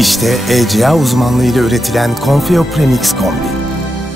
İşte ECA uzmanlığıyla üretilen Confio Premix Kombi.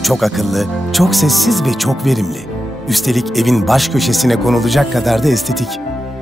Çok akıllı, çok sessiz ve çok verimli. Üstelik evin baş köşesine konulacak kadar da estetik.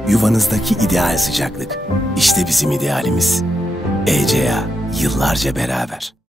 Yuvanızdaki ideal sıcaklık. İşte bizim idealimiz. ECA, yıllarca beraber.